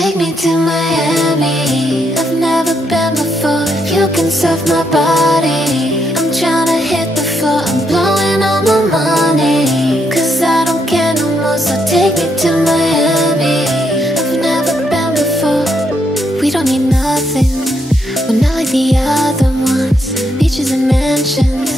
Take me to Miami. I've never been before. You can surf my body. I'm tryna hit the floor. I'm blowing all my money. Cause I don't care no more. So take me to Miami. I've never been before. We don't need nothing. We're not like the other ones. Beaches and mansions.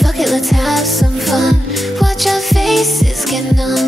Fuck it, let's have some fun. Watch our faces get numb.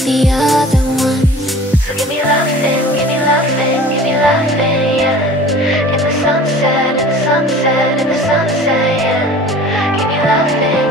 The other ones. So give me loving, give me loving, give me loving, yeah. In the sunset, in the sunset, in the sunset, yeah. Give me loving,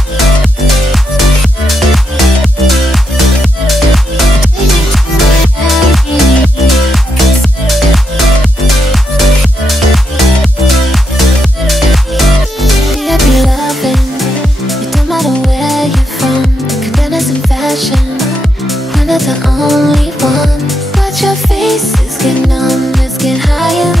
We're the only one Watch your faces get numb. Let's get high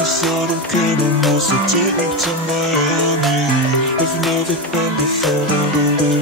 Cause I don't care no more. So take me to Miami. I've never been before.